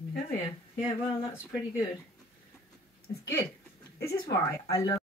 minutes. Oh yeah, yeah. Well, that's pretty good. It's good. This is why I love.